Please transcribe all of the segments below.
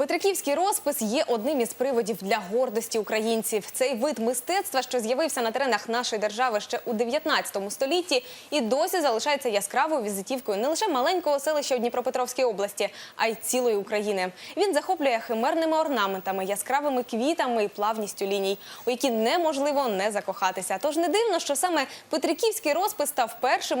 Петриківський розпис є одним із приводів для гордості українців. Цей вид мистецтва, що з'явився на теренах нашої держави ще у 19 столітті, і досі залишається яскравою візитівкою не лише маленького селища у Дніпропетровській області, а й цілої України. Він захоплює химерними орнаментами, яскравими квітами і плавністю ліній, у які неможливо не закохатися. Тож не дивно, що саме Петриківський розпис став першим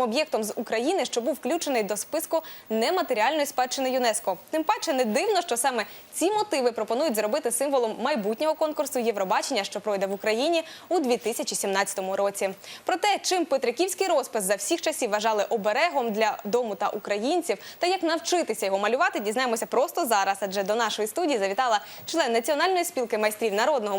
об'єктом з України, що був включений до списку нематеріальної спадщини ЮНЕСКО. Тим паче не дивно, що саме ці мотиви пропонують зробити символом майбутнього конкурсу Євробачення, що пройде в Україні у 2017 році. Про те, чим Петриківський розпис за всіх часів вважали оберегом для дому та українців, та як навчитися його малювати, дізнаємося просто зараз. Адже до нашої студії завітала член Національної спілки майстрів народного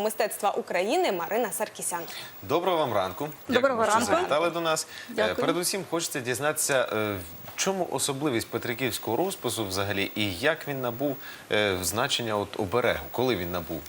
мистецтва України Марина Саркісян. Доброго вам ранку. Доброго Дякую, що ранку. завітали до нас. Дякую. Е, Передусім, хочеться дізнатися, е, в чому особливість Петриківського розпису взагалі, і як він набув е, значення от оберегу, коли він набув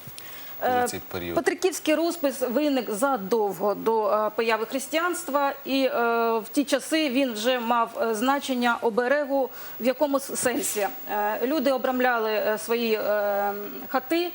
коли цей період. Петриківський розпис виник задовго до е, появи християнства, і е, в ті часи він вже мав е, значення оберегу в якомусь сенсі. Е, люди обрамляли е, свої е, хати.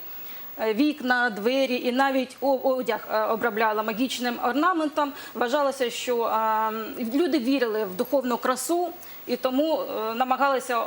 Е, Вікна, двері і навіть одяг е, обробляла магічним орнаментом. Вважалося, що е, люди вірили в духовну красу і тому намагалися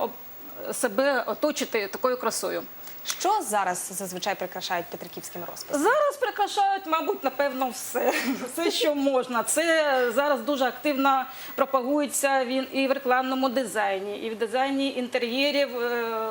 себе оточити такою красою. Що зараз зазвичай прикрашають Петриківським розписом? Зараз прикрашають, мабуть, напевно, все, все, що можна. Це зараз дуже активно пропагується він і в рекламному дизайні, і в дизайні інтер'єрів.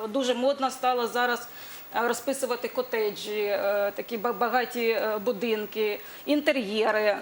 Дуже модно стало зараз розписувати котеджі, е, такі багаті е, будинки, інтер'єри,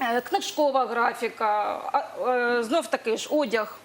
е, книжкова графіка, е, знов таки ж одяг.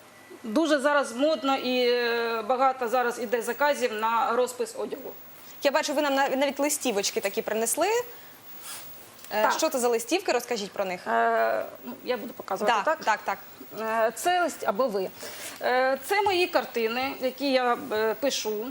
Дуже зараз модно і е, багато зараз іде заказів на розпис одягу. Я бачу, ви нам нав- навіть листівочки такі принесли. Е, Так. Що це за листівки? Розкажіть про них. Е, ну, я буду показувати Так, так. так, так. Е, Це лист або ви. Е, Це мої картини, які я е, пишу.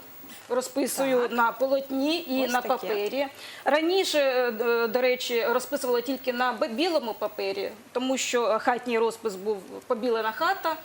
Розписую Так. на полотні і Ось на таке. папері. Раніше, е, до речі, розписувала тільки на білому папері, тому що хатній розпис був побілена хата.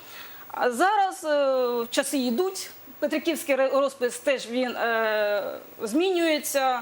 А зараз е, часи йдуть. Петриківський розпис теж він е, змінюється, е,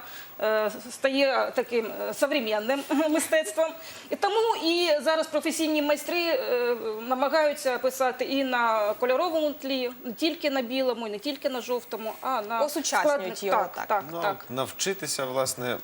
стає таким е, современним мистецтвом. І тому і зараз професійні майстри е, намагаються писати і на кольоровому тлі, не тільки на білому, не тільки на жовтому, а на Осучаснюють його, Так, так. так, Ну, так. навчитися власне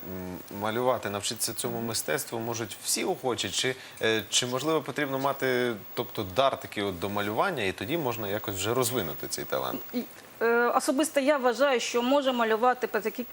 малювати, навчитися цьому мистецтву можуть всі охочі, чи, е, чи можливо потрібно мати тобто дар такий от до малювання, і тоді можна якось вже розвинути цей талант. Е, Особисто я вважаю, що може малювати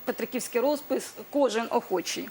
Петриківський розпис кожен охочий.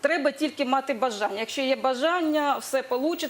Треба тільки мати бажання. Якщо є бажання, все вийде,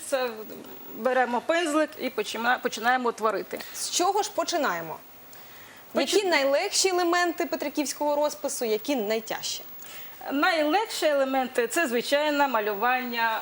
беремо пензлик і починаємо творити. З чого ж починаємо? Почи- Які найлегші елементи Петриківського розпису, які найтяжчі? Найлегші елементи це звичайно малювання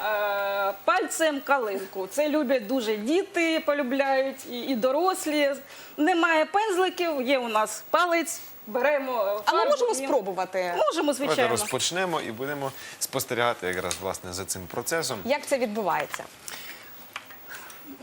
е, пальцем калинку. Це люблять дуже діти, полюбляють і, дорослі. Немає пензликів, є у нас палець. Беремо е, А ми можемо спробувати. Можемо, Давайте звичайно. розпочнемо і будемо спостерігати якраз власне за цим процесом. Як це відбувається?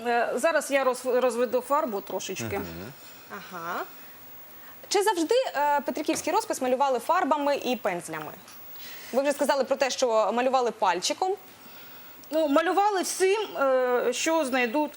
Е, Зараз я роз- розведу фарбу трошечки. Ага. Чи завжди Петриківський розпис малювали фарбами і пензлями? Ви вже сказали про те, що малювали пальчиком. Ну, малювали всім, е, що знайдуть.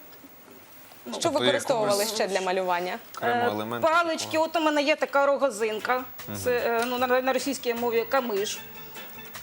Що тобто використовували ще для малювання? Е, Палички, такого. от у мене є така рогозинка. Це е, ну, на, на російській мові камиш.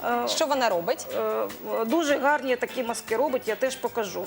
Е, Що вона робить? Е, Дуже гарні такі маски робить, я теж покажу.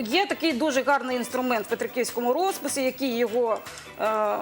Є такий дуже гарний інструмент в Петриківському розписі, який його е,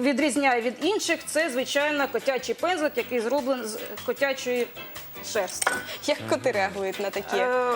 відрізняє від інших. Це, звичайно, котячий пензлик, який зроблений з котячої шерсті. Як коти реагують на такі Е,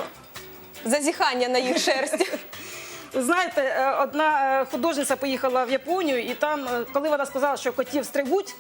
зазіхання на їх шерсті? Знаєте, е, одна художниця поїхала в Японію, і там, коли вона сказала, що котів стригуть,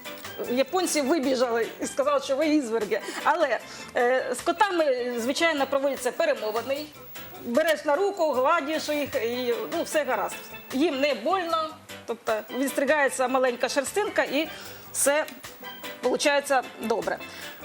японці вибіжали і сказали, що ви ізверги. Але з котами, звичайно, проводиться перемовини. Береш на руку, гладиш їх, і ну, все гаразд. Їм не больно, тобто відстригається маленька шерстинка і все виходить добре.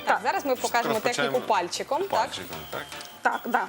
Так, зараз ми покажемо Розпочаємо техніку пальчиком. Так? Пальчиком, так? Так, да.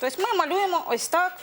Тобто ми малюємо ось так.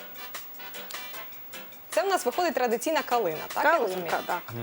Це в нас виходить традиційна калина, так? я розумію? Калинка, так.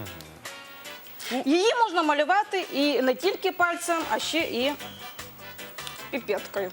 Її можна малювати і не тільки пальцем, а ще і піпеткою.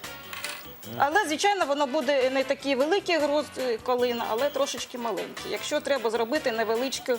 Але, звичайно, воно буде не такий великий гроздь е, калина, але трошечки маленький. Якщо треба зробити невеличку.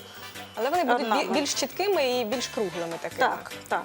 Але вони будуть бі- Орнамент. більш чіткими і більш круглими такими. Так, так.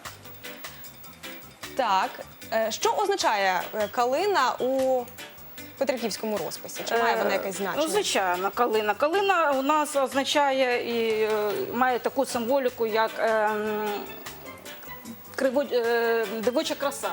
Так. Е, Що означає е, калина у Петриківському розписі? Чи має вона якесь Е, значення? Ну, звичайно, калина. Калина у нас означає і е, має таку символіку, як е, криво, е, дивоча краса.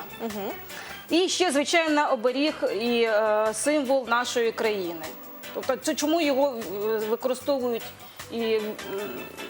І ще, звичайно, оберіг і е, символ нашої країни. Тобто, це чому його е, використовують і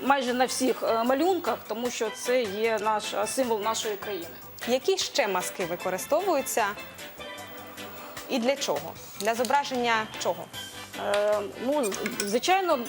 майже на всіх е, малюнках, тому що це є наш символ нашої країни. Які ще маски використовуються і для чого? Для зображення чого? Е, Ну, звичайно,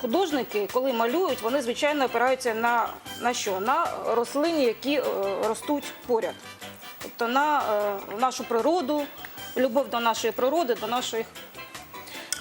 художники, коли малюють, вони звичайно опираються на, на що? На рослині, які е, ростуть поряд. Тобто на е, нашу природу, любов до нашої природи, до наших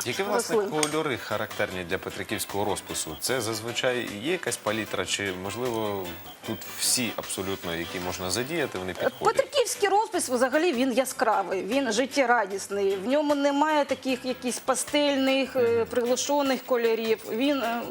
Які власне рослин. кольори характерні для петриківського розпису? Це зазвичай є якась палітра, чи можливо тут всі абсолютно, які можна задіяти, вони підходять? Петриківський розпис взагалі він яскравий, він життєрадісний. В ньому немає таких якісь пастельних, е, приглушених кольорів. Він е,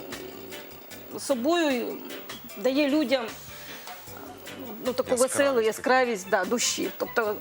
собою дає людям ну, таку веселу яскравість да, душі. Тобто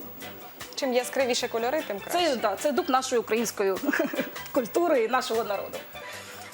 Чим яскравіше кольори, тим краще. це, да, це дух нашої української культури і нашого народу.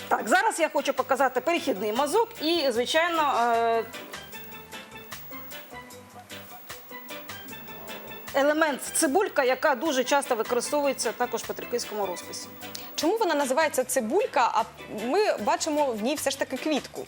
Так, зараз я хочу показати перехідний мазок і, звичайно, е, елемент цибулька, яка дуже часто використовується також в петриківському розписі. Чому вона називається цибулька, а ми бачимо в ній все ж таки квітку?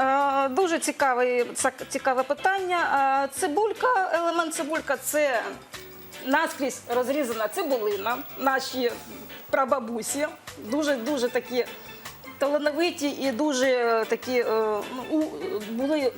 Е, Дуже цікаве, цікаве питання. Е, Цибулька, елемент цибулька це наскрізь розрізана цибулина, наші прабабусі. Дуже дуже такі талановиті і дуже е, такі ну, були.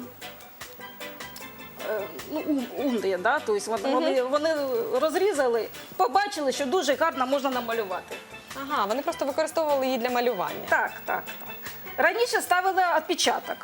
Ну, умні, да? тобто вони, вони, вони розрізали, побачили, що дуже гарно можна намалювати. Ага, вони просто використовували її для малювання. Так, так, так. Раніше ставили відпечаток,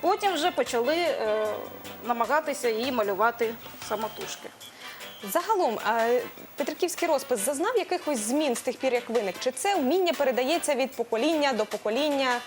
потім вже почали е, намагатися її малювати самотужки. Загалом, е, Петриківський розпис зазнав якихось змін з тих пір, як виник? Чи це вміння передається від покоління до покоління,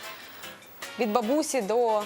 від бабусі до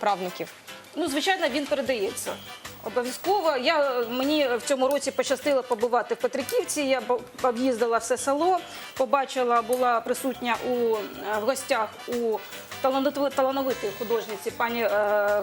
правнуків? Ну, звичайно, він передається. Обов'язково. Я, мені в цьому році пощастило побувати в Петриківці. Я об'їздила все село, побачила, була присутня у, е, в гостях у талановитої художниці пані е,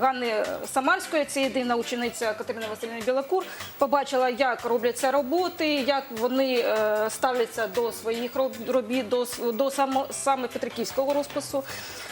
Ганни Самарської, це єдина учениця Катерини Васильівни Білокур. Побачила, як робляться роботи, як вони е, ставляться до своїх роб- робіт, до, до само, саме Петриківського розпису.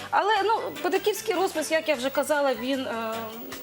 Але ну, Петриківський розпис, як я вже казала, він, е,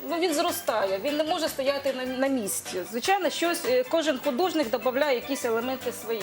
ну, він зростає, він не може стояти на, на місці. Звичайно, щось е, кожен художник додає якісь елементи свої.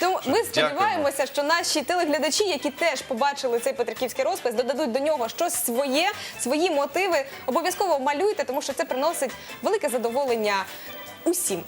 Тому ми сподіваємося, що наші телеглядачі, які теж побачили цей Петриківський розпис, додадуть до нього щось своє, свої мотиви. Обов'язково малюйте, тому що це приносить велике задоволення усім.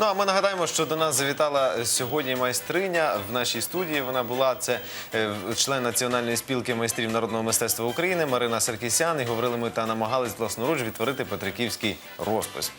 Ну а ми нагадаємо, що до нас завітала сьогодні майстриня в нашій студії. Вона була це е, член національної спілки майстрів народного мистецтва України Марина Саркісян. І говорили ми та намагались власноруч відтворити Петриківський розпис.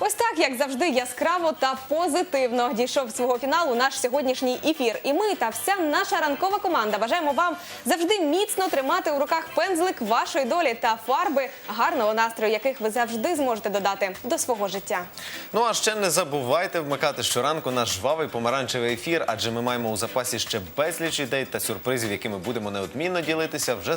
Ось так, як завжди, яскраво та позитивно дійшов свого фіналу наш сьогоднішній ефір. І ми та вся наша ранкова команда бажаємо вам завжди міцно тримати у руках пензлик вашої долі та фарби гарного настрою, яких ви завжди зможете додати до свого життя. Ну а ще не забувайте вмикати щоранку наш жвавий помаранчевий ефір, адже ми маємо у запасі ще безліч ідей та сюрпризів, якими будемо неодмінно ділитися вже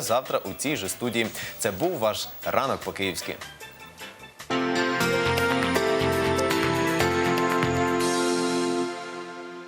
завтра у цій же студії. Це був ваш ранок по-київськи.